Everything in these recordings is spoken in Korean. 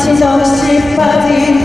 parti dans ses pavés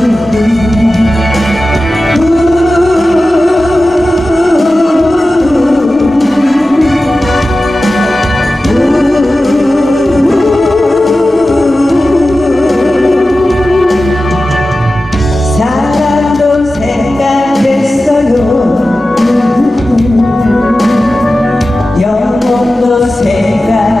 정도 생각했어요.